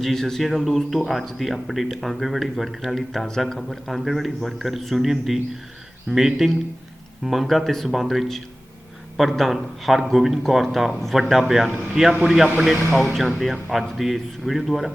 ਜੀ, ਸਤਿ ਸ਼੍ਰੀ ਅਕਾਲ ਦੋਸਤੋ। ਅੱਜ ਦੀ ਅਪਡੇਟ ਆਂਗਣਵਾੜੀ ਵਰਕਰਾਂ ਲਈ ਤਾਜ਼ਾ ਖਬਰ। ਆਂਗਣਵਾੜੀ ਵਰਕਰ ਯੂਨੀਅਨ ਦੀ ਮੀਟਿੰਗ ਮੰਗਾਂ ਤੇ ਸਬੰਧ ਵਿੱਚ ਪ੍ਰਧਾਨ ਹਰਗੋਬਿੰਦ ਕੌਰ ਦਾ ਵੱਡਾ ਬਿਆਨ। ਕੀ ਆ ਪੂਰੀ ਅਪਡੇਟ ਆਓ ਜਾਂਦੇ ਹਾਂ ਅੱਜ ਦੀ ਇਸ ਵੀਡੀਓ ਦੁਆਰਾ।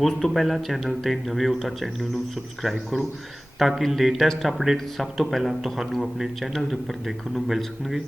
ਉਸ ਤੋਂ ਪਹਿਲਾਂ ਚੈਨਲ ਤੇ ਨਵੇਂ ਹੋ ਤਾਂ ਚੈਨਲ ਨੂੰ ਸਬਸਕ੍ਰਾਈਬ ਕਰੋ ਤਾਂ ਕਿ ਲੇਟੈਸਟ ਅਪਡੇਟ ਸਭ ਤੋਂ ਪਹਿਲਾਂ ਤੁਹਾਨੂੰ ਆਪਣੇ ਚੈਨਲ ਦੇ ਉੱਪਰ ਦੇਖਣ ਨੂੰ ਮਿਲ ਸਕਣਗੇ।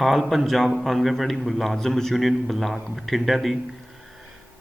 ਆਲ ਪੰਜਾਬ ਆਂਗਣਵਾੜੀ ਮੁਲਾਜ਼ਮ ਯੂਨੀਅਨ ਬਲਾਕ ਬਠਿੰਡਾ ਦੀ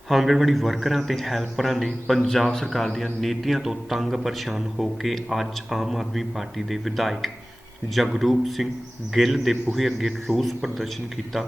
ਆਂਗਣਵਾੜੀ ਵਰਕਰਾਂ ਤੇ ਹੈਲਪਰਾਂ ਨੇ ਪੰਜਾਬ ਸਰਕਾਰ ਦੀਆਂ ਨੀਤੀਆਂ ਤੋਂ ਤੰਗ ਪਰੇਸ਼ਾਨ ਹੋ ਕੇ ਅੱਜ ਆਮ ਆਦਮੀ ਪਾਰਟੀ ਦੇ ਵਿਧਾਇਕ ਜਗਰੂਪ ਸਿੰਘ ਗਿੱਲ ਦੇ ਬੂਹੇ ਅੱਗੇ ਰੋਸ ਪ੍ਰਦਰਸ਼ਨ ਕੀਤਾ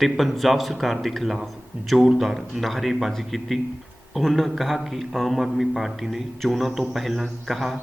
ਤੇ ਪੰਜਾਬ ਸਰਕਾਰ ਦੇ ਖਿਲਾਫ ਜ਼ੋਰਦਾਰ ਨਾਅਰੇਬਾਜ਼ੀ ਕੀਤੀ। ਉਹਨਾਂ ਕਿਹਾ ਕਿ ਆਮ ਆਦਮੀ ਪਾਰਟੀ ਨੇ ਚੋਣਾਂ ਤੋਂ ਪਹਿਲਾਂ ਕਿਹਾ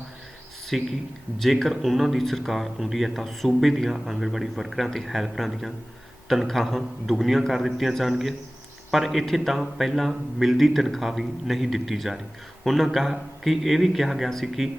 ਸੀ ਕਿ ਜੇਕਰ ਉਹਨਾਂ ਦੀ ਸਰਕਾਰ ਆਉਂਦੀ ਹੈ ਤਾਂ ਸੂਬੇ ਦੀਆਂ ਆਂਗਣਵਾੜੀ ਵਰਕਰਾਂ ਤੇ ਹੈਲਪਰਾਂ ਦੀਆਂ ਤਨਖਾਹਾਂ ਦੁੱਗਣੀਆਂ ਕਰ ਦਿੱਤੀਆਂ ਜਾਣਗੀਆਂ। ਪਰ ਇੱਥੇ ਤਾਂ ਪਹਿਲਾਂ ਮਿਲਦੀ ਤਨਖਾਹ ਵੀ ਨਹੀਂ ਦਿੱਤੀ ਜਾ ਰਹੀ। ਉਹਨਾਂ ਕਹਾ ਕਿ ਇਹ ਵੀ ਕਿਹਾ ਗਿਆ ਸੀ ਕਿ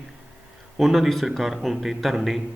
ਉਹਨਾਂ ਦੀ ਸਰਕਾਰ ਆਉਂਦੇ ਧਰਨੇ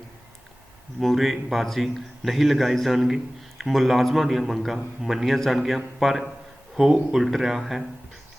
ਮੂਹਰੇਬਾਜ਼ੀ ਨਹੀਂ ਲਗਾਈ ਜਾਣਗੇ। ਮੁਲਾਜ਼ਮਾਂ ਦੀਆਂ ਮੰਗਾਂ ਮੰਨੀਆਂ ਜਾਣਗੀਆਂ, ਪਰ ਹੋ ਉਲਟ ਰਿਹਾ ਹੈ।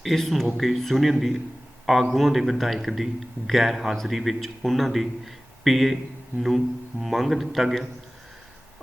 ਇਸ ਮੌਕੇ ਯੂਨੀਅਨ ਦੀ ਆਗੂਆਂ ਦੇ ਵਿਧਾਇਕ ਦੀ ਗੈਰ ਹਾਜ਼ਰੀ ਵਿੱਚ ਉਹਨਾਂ ਦੀ ਪੀਏ ਨੂੰ ਮੰਗ ਦਿੱਤਾ ਗਿਆ।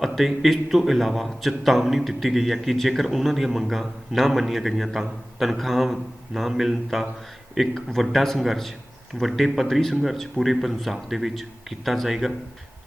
ਅਤੇ ਇਸ ਤੋਂ ਇਲਾਵਾ ਚੇਤਾਵਨੀ ਦਿੱਤੀ ਗਈ ਹੈ ਕਿ ਜੇਕਰ ਉਹਨਾਂ ਦੀਆਂ ਮੰਗਾਂ ਨਾ ਮੰਨੀਆਂ ਗਈਆਂ ਤਾਂ ਤਨਖਾਹਾਂ ਨਾ ਮਿਲਣ ਤਾਂ ਇੱਕ ਵੱਡਾ ਸੰਘਰਸ਼, ਵੱਡੇ ਪੱਧਰੀ ਸੰਘਰਸ਼ ਪੂਰੇ ਪੰਜਾਬ ਦੇ ਵਿੱਚ ਕੀਤਾ ਜਾਏਗਾ।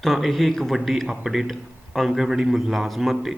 ਤਾਂ ਇਹ ਇੱਕ ਵੱਡੀ ਅਪਡੇਟ ਆਂਗਣਵਾੜੀ ਮੁਲਾਜ਼ਮਾਂ ਤੇ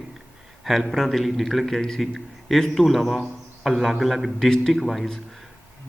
ਹੈਲਪਰਾਂ ਦੇ ਲਈ ਨਿਕਲ ਕੇ ਆਈ ਸੀ। ਇਸ ਤੋਂ ਇਲਾਵਾ ਅਲੱਗ-ਅਲੱਗ ਡਿਸਟ੍ਰਿਕਟ ਵਾਈਜ਼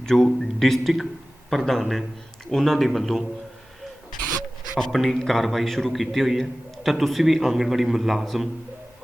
ਜੋ ਡਿਸਟ੍ਰਿਕਟ ਪ੍ਰਧਾਨ ਹੈ, ਉਹਨਾਂ ਦੇ ਵੱਲੋਂ ਆਪਣੀ ਕਾਰਵਾਈ ਸ਼ੁਰੂ ਕੀਤੀ ਹੋਈ ਹੈ। ਤਾਂ ਤੁਸੀਂ ਵੀ ਆਂਗਣਵਾੜੀ ਮੁਲਾਜ਼ਮ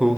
ਹੋ,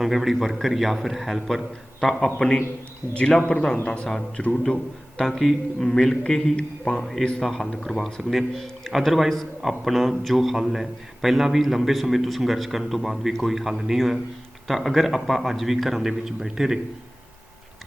ਆਂਗਣਵਾੜੀ ਵਰਕਰ ਜਾਂ ਫਿਰ ਹੈਲਪਰ, ਤਾਂ ਆਪਣੇ ਜ਼ਿਲ੍ਹਾ ਪ੍ਰਧਾਨ ਦਾ ਸਾਥ ਜ਼ਰੂਰ ਦਿਓ ਤਾਂ ਕਿ ਮਿਲ ਕੇ ਹੀ ਆਪਾਂ ਇਸ ਦਾ ਹੱਲ ਕਰਵਾ ਸਕਦੇ ਹਾਂ। ਅਦਰਵਾਈਜ਼ ਆਪਣਾ ਜੋ ਹੱਲ ਹੈ, ਪਹਿਲਾਂ ਵੀ ਲੰਬੇ ਸਮੇਂ ਤੋਂ ਸੰਘਰਸ਼ ਕਰਨ ਤੋਂ ਬਾਅਦ ਵੀ ਕੋਈ ਹੱਲ ਨਹੀਂ ਹੋਇਆ। ਤਾਂ ਅਗਰ ਆਪਾਂ ਅੱਜ ਵੀ ਘਰਾਂ ਦੇ ਵਿੱਚ ਬੈਠੇ ਰਹੇ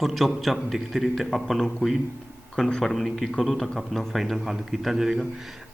ਔਰ ਚੁੱਪਚਾਪ ਦੇਖਦੇ ਰਹੇ ਤੇ ਆਪਾਂ ਨੂੰ ਕੋਈ ਕਨਫਰਮ ਨਹੀਂ ਕਿ ਕਦੋਂ ਤੱਕ ਆਪਣਾ ਫਾਈਨਲ ਹੱਲ ਕੀਤਾ ਜਾਵੇਗਾ।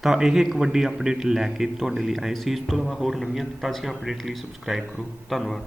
ਤਾਂ ਇਹ ਇੱਕ ਵੱਡੀ ਅਪਡੇਟ ਲੈ ਕੇ ਤੁਹਾਡੇ ਲਈ ਆਏ ਸੀ। ਇਸ ਤੋਂ ਇਲਾਵਾ ਹੋਰ ਨਵੀਆਂ ਤਾਜ਼ੀਆਂ ਅਪਡੇਟ ਲਈ ਸਬਸਕ੍ਰਾਈਬ ਕਰੋ। ਧੰਨਵਾਦ।